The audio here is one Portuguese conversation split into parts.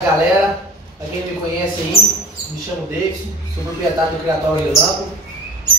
Galera, pra quem me conhece aí, me chamo Davis, sou proprietário do Criatório Relâmpago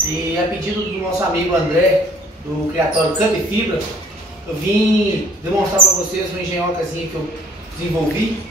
e a pedido do nosso amigo André, do Criatório e Fibra, eu vim demonstrar para vocês uma engenhocazinha que eu desenvolvi.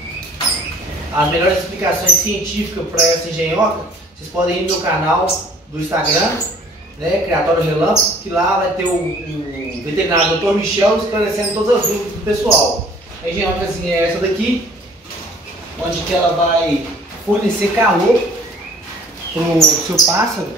As melhores explicações científicas para essa engenhoca, vocês podem ir no meu canal do Instagram, né, Criatório Relâmpago, que lá vai ter o, o veterinário Dr. Michel esclarecendo todas as dúvidas do pessoal. A engenhocazinha é essa daqui, onde que ela vai fornecer calor para o seu pássaro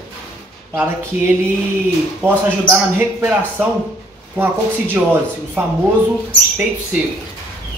para que ele possa ajudar na recuperação com a coccidiose, o famoso peito seco.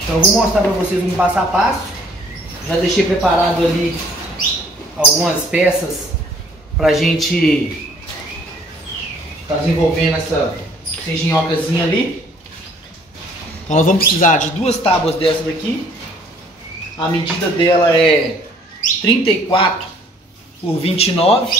Então eu vou mostrar para vocês um passo a passo. Já deixei preparado ali algumas peças para gente estar tá desenvolvendo essa, engenhocazinha ali. Então nós vamos precisar de duas tábuas dessas daqui, a medida dela é 34 por 29,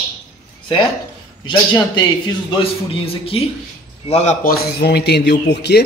certo? Já adiantei, fiz os dois furinhos aqui. Logo após vocês vão entender o porquê.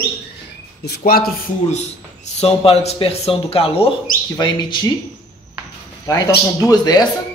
Os quatro furos são para dispersão do calor que vai emitir. Tá? Então são duas dessas,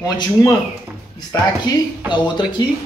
onde uma está aqui, a outra aqui.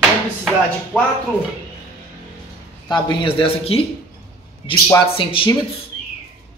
Vamos precisar de quatro tabuinhas dessa aqui, de 4 centímetros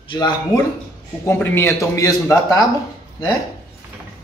de largura o comprimento é o mesmo da tábua, né?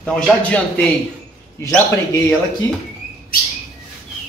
Então já adiantei e já preguei ela aqui,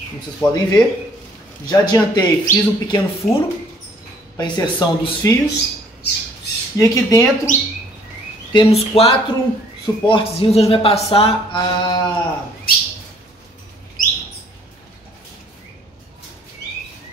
como vocês podem ver. Já adiantei, fiz um pequeno furo para inserção dos fios. E aqui dentro temos quatro suportezinhos onde vai passar a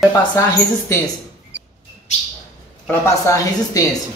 vai passar a resistência. Para passar a resistência.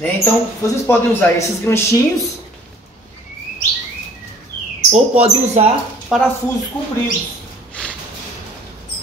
Né? Então, vocês podem usar esses ganchinhos ou podem usar parafusos compridos.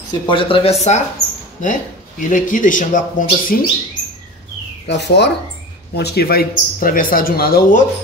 Você pode atravessar, né? Ele aqui deixando a ponta assim para fora, onde que vai atravessar de um lado ao outro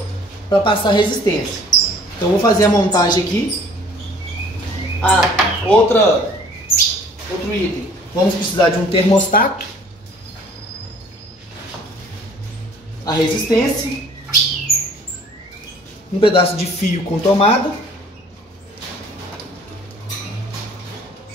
para passar resistência. Então vou fazer a montagem aqui. Ah, outra outro item. Vamos precisar de um termostato a resistência, um pedaço de fio com tomada,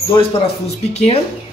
dois parafusos pequenos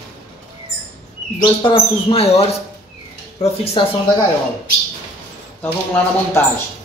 e dois parafusos maiores para fixação da gaiola. Então vamos lá na montagem.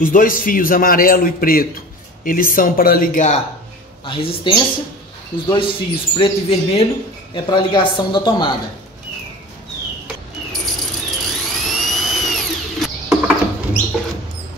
Os dois fios amarelo e preto, eles são para ligar a resistência, os dois fios preto e vermelho é para a ligação da tomada.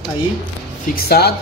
Aí, fixado.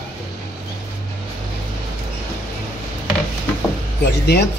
Lá de dentro,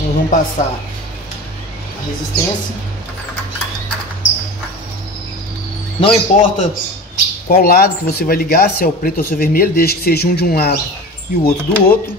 nós vamos passar a resistência. Não importa qual lado que você vai ligar, se é o preto ou se é o vermelho, desde que seja um de um lado e o outro do outro.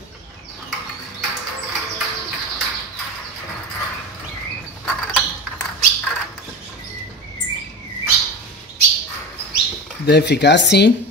Deve ficar assim,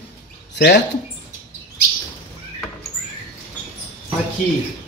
certo? Aqui,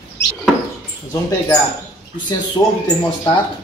nós vamos pegar o sensor do termostato.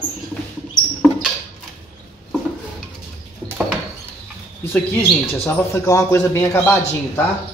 Isso aqui, gente, é só para ficar uma coisa bem acabadinho, tá?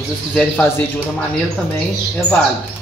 Se vocês quiserem fazer de outra maneira também é válido.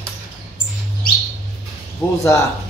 Vou usar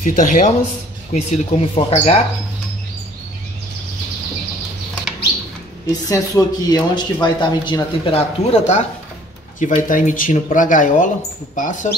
fita Helmas, conhecido como enfoca gato. Esse sensor aqui é onde que vai estar tá medindo a temperatura, tá? Que vai estar tá emitindo para a gaiola, o pássaro.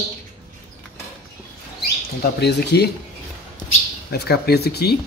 Então tá preso aqui. Vai ficar preso aqui,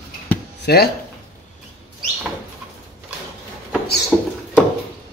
certo?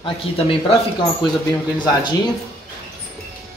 Aqui também para ficar uma coisa bem organizadinha,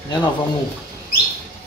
né? Nós vamos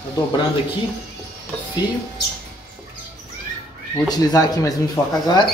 tá dobrando aqui o fio. Vou utilizar aqui mais um enfoque agora.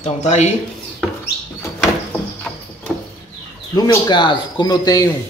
Então tá aí. No meu caso, como eu tenho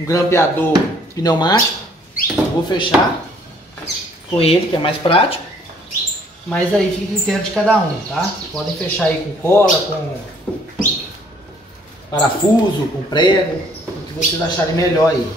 um grampeador pneumático, eu vou fechar com ele, que é mais prático. Mas aí fica critério de cada um, tá? Podem fechar aí com cola, com parafuso, com prego, o que vocês acharem melhor aí.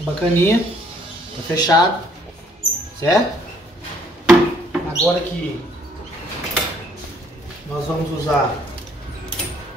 Bacaninha, tá fechado, certo? Agora que nós vamos usar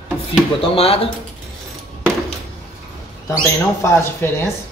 o fio com a tomada, também não faz diferença,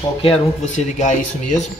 qualquer um que você ligar é isso mesmo.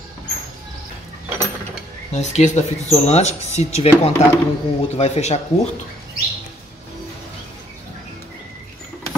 Não esqueça da fita isolante, que se tiver contato um com o outro vai fechar curto.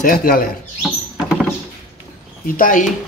Certo, galera? E tá aí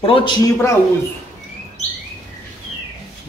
prontinho para uso.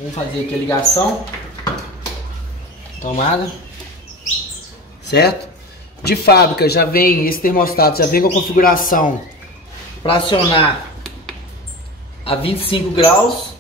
Vamos fazer aqui a ligação. Tomada. Certo? De fábrica já vem esse termostato, já vem com a configuração para acionar a 25 graus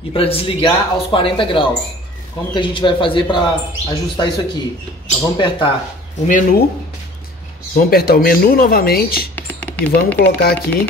e para desligar aos 40 graus. Como que a gente vai fazer para ajustar isso aqui? Nós vamos apertar o menu, vamos apertar o menu novamente e vamos colocar aqui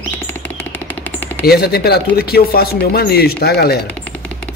essa temperatura que eu faço o meu manejo, tá, galera?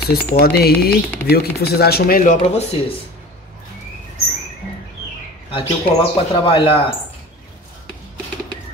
Vocês podem aí ver o que vocês acham melhor para vocês. Aqui eu coloco para trabalhar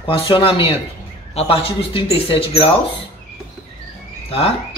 com acionamento a partir dos 37 graus, tá?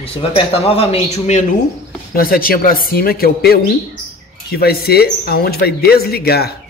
Você vai apertar novamente o menu, uma setinha para cima, que é o P1, que vai ser aonde vai desligar.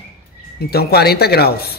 Então 40 graus,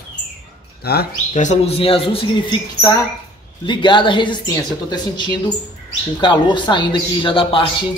tá? Então essa luzinha azul significa que está ligada à resistência. Eu estou até sentindo o calor saindo aqui já da parte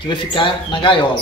que vai ficar na gaiola.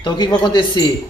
Então o que, que vai acontecer?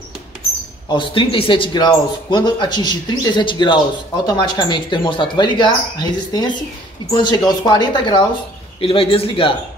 Aos 37 graus, quando atingir 37 graus, automaticamente o termostato vai ligar a resistência e quando chegar aos 40 graus, ele vai desligar.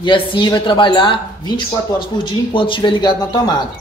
E assim vai trabalhar 24 horas por dia enquanto estiver ligado na tomada.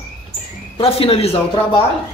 Para finalizar o trabalho,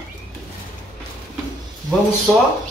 vamos só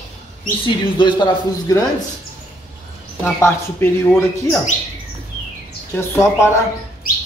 inserir os dois parafusos grandes na parte superior aqui, ó, que é só para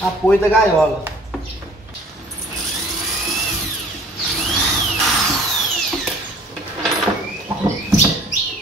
apoio da gaiola.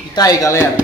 E tá aí, galera.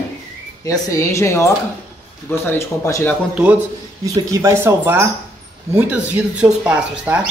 Essa é a engenhoca que gostaria de compartilhar com todos. Isso aqui vai salvar muitas vidas dos seus pássaros, tá?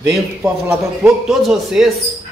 Venho falar para todos vocês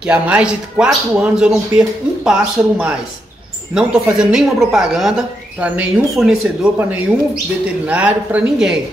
que há mais de 4 anos eu não perco um pássaro mais. Não estou fazendo nenhuma propaganda para nenhum fornecedor, para nenhum veterinário, para ninguém.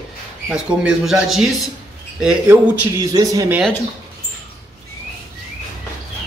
Mas como mesmo já disse, é, eu utilizo esse remédio.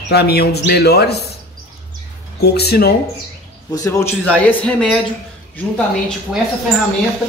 Para mim é um dos melhores. Coxinon. Você vai utilizar esse remédio juntamente com essa ferramenta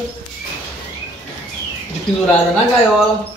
de pendurada na gaiola,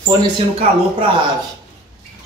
fornecendo calor para a ave.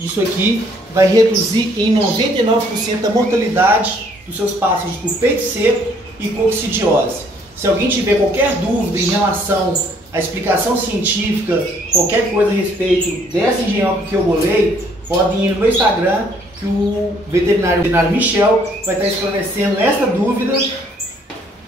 Isso aqui vai reduzir em 99% a mortalidade dos seus pássaros por peito seco e coccidiose. Se alguém tiver qualquer dúvida em relação à explicação científica, qualquer coisa a respeito dessa engenhoca que eu bolei, podem ir no meu Instagram que o veterinário, veterinário Michel vai estar esclarecendo essa dúvida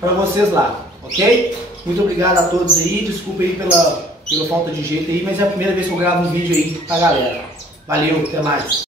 para vocês lá, ok? Muito obrigado a todos aí, desculpa aí pela, pela falta de jeito aí, mas é a primeira vez que eu gravo um vídeo aí pra galera. Valeu, até mais.